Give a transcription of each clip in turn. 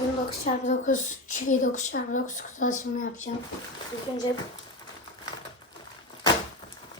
Bugün 9 çarpı 9 çiğ 9 çarpı 9 kutu açımı yapacağım. İlk önce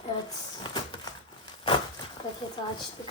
Evet paketi açtık.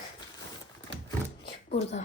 Burada.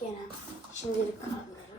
Gene şimdilik kartları.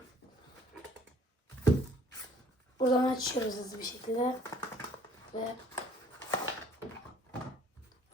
Buradan açıyoruz hızlı bir şekilde. Ve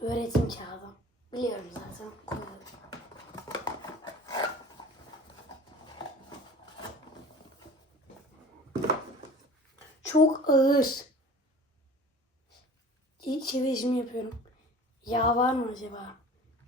öğretim kağıdı. Biliyorum zaten. Koyuyorum. Çok ağır. İlk çevirişimi yapıyorum. Yağ var mı acaba?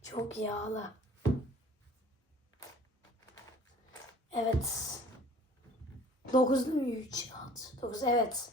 Çok yağlı. Evet. 9 değil mi? 3, 6, 9. Evet.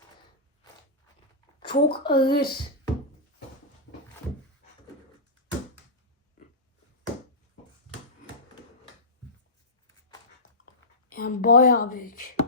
Çok ağır. Yani bayağı büyük.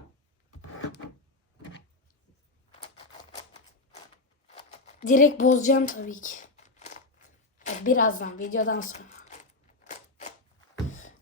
Direkt bozacağım tabii ki. Birazdan videodan sonra.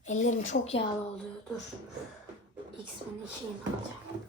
Ellerim çok yağlı oluyor. Dur. X-Men şeyini alacağım.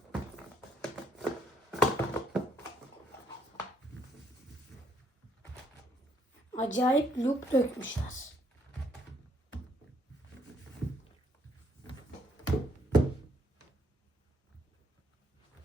Acayip loop dökmüşler.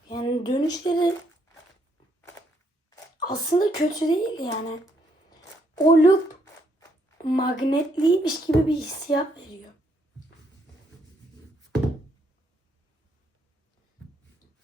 Yani dönüşleri aslında kötü değil yani. O loop magnetliymiş gibi bir hissiyat veriyor.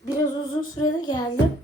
Biraz uzun sürede geldim.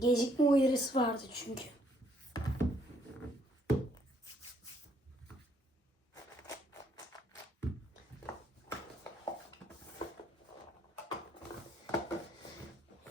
Gecikme uyarısı vardı çünkü.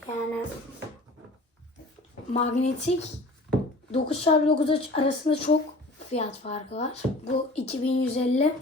Yani magnetik 9 çarpı 9 arasında çok fiyat farkı var. Bu 2150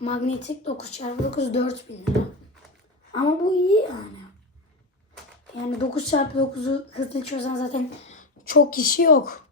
magnetik 9 çarpı 9 4000 lira. Ama bu iyi yani. Yani 9 çarpı 9'u hızlı çözen zaten çok kişi yok.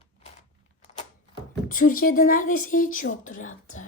Türkiye'de neredeyse hiç yoktur hatta.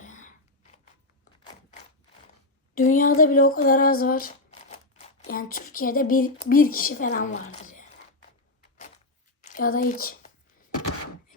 Dünyada bile o kadar az var. Yani Türkiye'de bir, bir kişi falan vardır yani. Ya da hiç.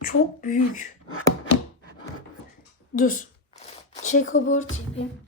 Çok büyük. Dur. Checkerboard yapayım.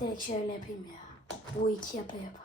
Direkt şöyle yapayım ya. Bu iki yapa yapa.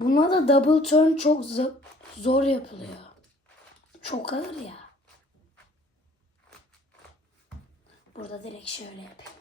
Buna da double turn çok zo- zor yapılıyor. Çok ağır ya. Burada direkt şöyle yapayım.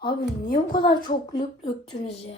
Abi niye bu kadar çok loop döktünüz ya?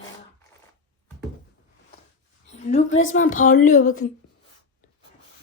Loop resmen parlıyor bakın.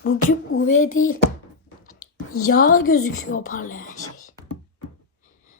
Bu küp UV değil. Yağ gözüküyor parlayan şey.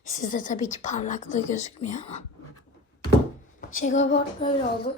Sizde tabii ki parlaklığı gözükmüyor ama. Checkerboard böyle oldu.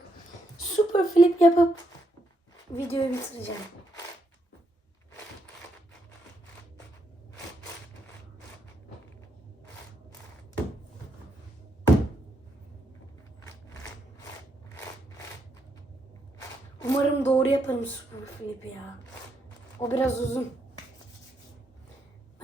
Super flip yapıp videoyu bitireceğim. Umarım doğru yaparım super flip ya. O biraz uzun.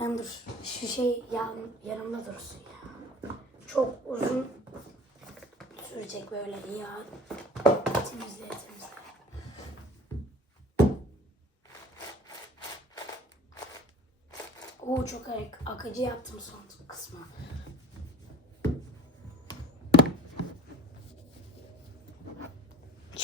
Ben dur. Şu şey yan, yanımda dursun ya. Çok uzun sürecek böyle ya. Temizle temizle. Oo çok ak- akıcı yaptım son kısmı.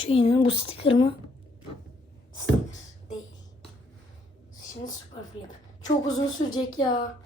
Yeni bu sticker mı? Sticker değil. Şimdi super flip. Çok uzun sürecek ya.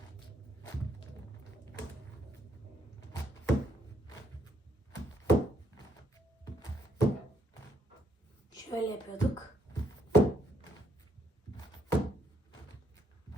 Şöyle yapıyorduk.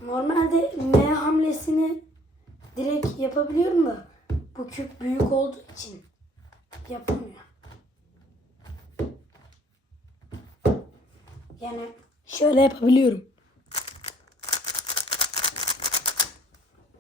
Normalde M hamlesini direkt yapabiliyorum da bu küp büyük olduğu için yapamıyor. Gene. Şöyle yapabiliyorum.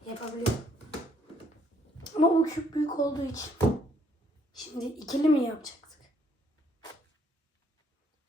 Yapabiliyorum. Ama bu küp büyük olduğu için. Şimdi ikili mi yapacaktık?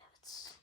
Evet.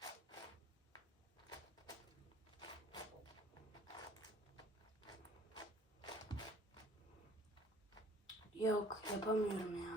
Yok yapamıyorum ya.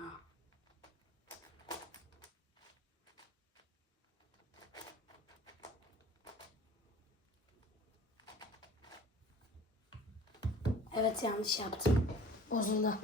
Evet yanlış yaptım. Bozuldu.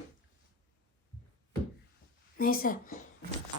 Neyse.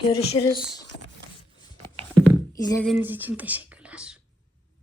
Görüşürüz. İzlediğiniz için teşekkür